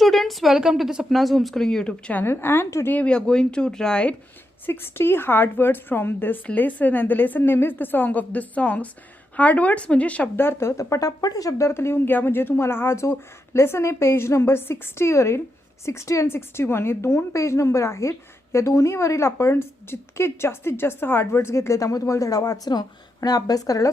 students, welcome to the Sapna's Homeschooling YouTube channel. And today we are going to write 60 hard words from this lesson. And the lesson name is the song of the songs. Hard words म्हणजे शब्दार्थ. तर पटापट हे शब्दार्थ लिहून घ्या. म्हणजे तुम्हाला हा जो लेसन आहे पेज नंबर सिक्स्टीवर येईल सिक्स्टी अँड सिक्स्टी वन हे दोन पेज नंबर आहेत. या दोन्हीवरील आपण जितके जास्तीत जास्त हार्ड वर्ड्स घेतले त्यामुळे तुम्हाला धडा वाचणं आणि अभ्यास करायला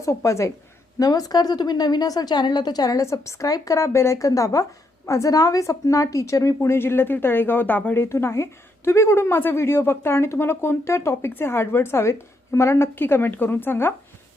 सोपा जाईल. नमस्कार जर तुम्ही नवीन असाल चॅनलला तर चॅनलला सबस्क्राईब करा बेलायकन दाबा. माझं नाव आहे सपना. टीचर मी पुणे जिल्ह्यातील तळेगाव दाभाडे येथून आहे. तुम्ही कुठून माझा व्हिडिओ बघता आणि तुम्हाला कोणत्या टॉपिकचे हार्डवर्ड्स हवेत हे मला नक्की कमेंट करून सांगा.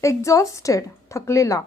एक्झॉस्टेड थकलेला.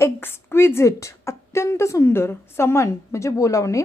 एक्सक्विझिट अत्यंत सुंदर समन म्हणजे बोलावणे.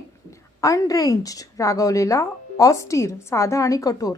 अनरेंज्ड रागवलेला. ऑस्टीर साधा आणि कठोर.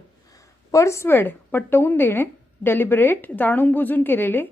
पर्सवेड पटवून देणे. डेलिबरेट जाणून बुजून केलेले.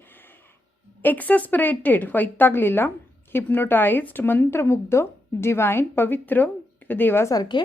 एक्सस्परेटेड वैतागलेला. हिप्नोटाइज्ड मंत्रमुग्ध. डिवाईन पवित्र देवासारखे.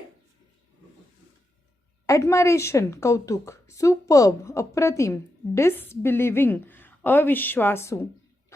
ॲडमायरेशन कौतुक सुपर्ब अप्रतिम डिसबिलिव्हिंग अविश्वासू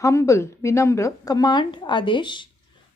हंबल विनम्र कमांड आदेश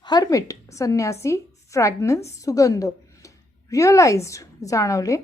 हर्मिट संन्यासी फ्रॅग्नन्स सुगंध. रिअलाइज्ड जाणवले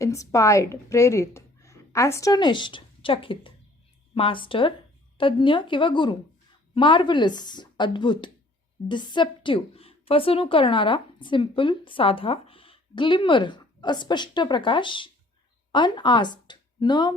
इन्स्पायर्ड प्रेरित ॲस्ट्रोनिस्ट चकित. मास्टर तज्ज्ञ किंवा गुरु. मार्वलस अद्भुत डिसेप्टिव्ह फसवणूक करणारा सिंपल साधा ग्लिमर अस्पष्ट प्रकाश अनआस्ट न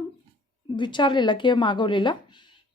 विचारलेला किंवा मागवलेला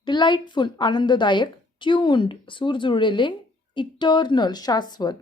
डिलाइटफुल आनंददायक ट्यून्ड सूर जुळलेले इटर्नल शाश्वत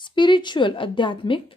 स्पिरिच्युअल आध्यात्मिक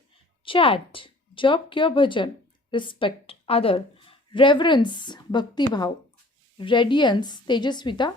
चॅट जप किंवा भजन रिस्पेक्ट आदर रेव्हरन्स भक्तिभाव रेडियन्स तेजस्विता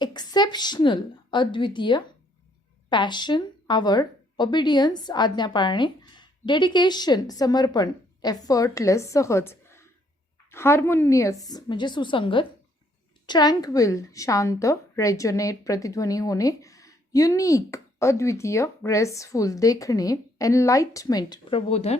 एक्सेप्शनल अद्वितीय पॅशन आवड ओबिडियन्स आज्ञा पाळणे डेडिकेशन समर्पण एफर्टलेस सहज हार्मोनियस म्हणजे सुसंगत ट्रँक्विल शांत रेजोनेट प्रतिध्वनी होणे युनिक अद्वितीय ग्रेसफुल देखणे एनलाइटमेंट प्रबोधन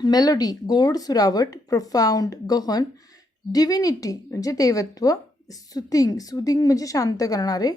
मेलोडी गोड सुरावट प्रोफाऊंड गहन डिव्हिनिटी म्हणजे देवत्व सुथिंग सुदिंग म्हणजे शांत करणारे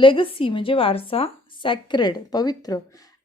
लेगसी म्हणजे वारसा सॅक्रेड पवित्र.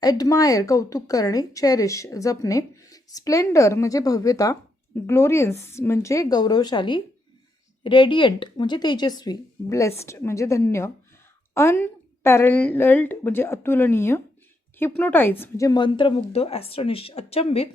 ॲडमायर कौतुक करणे चेरिश जपणे. स्प्लेंडर म्हणजे भव्यता. ग्लोरियन्स म्हणजे गौरवशाली. रेडियंट म्हणजे तेजस्वी. ब्लेस्ड म्हणजे धन्य. अनपॅरल्ड म्हणजे अतुलनीय. हिप्नोटाईज म्हणजे मंत्रमुग्ध ॲस्ट्रॉनिश अचंबित.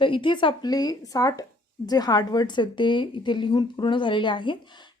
तर इथेच आपले साठ जे हार्ड वर्ड्स आहेत ते इथे लिहून पूर्ण झालेले आहेत.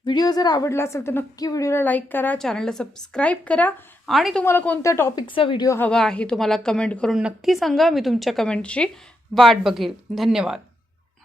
व्हिडिओ जर आवडला असेल तर नक्की व्हिडिओला लाईक करा चॅनलला सबस्क्राईब करा. आणि तुम्हाला कोणत्या टॉपिकचा व्हिडिओ हवा आहे तुम्हाला कमेंट करून नक्की सांगा. मी तुमच्या कमेंटची वाट बघेल. धन्यवाद.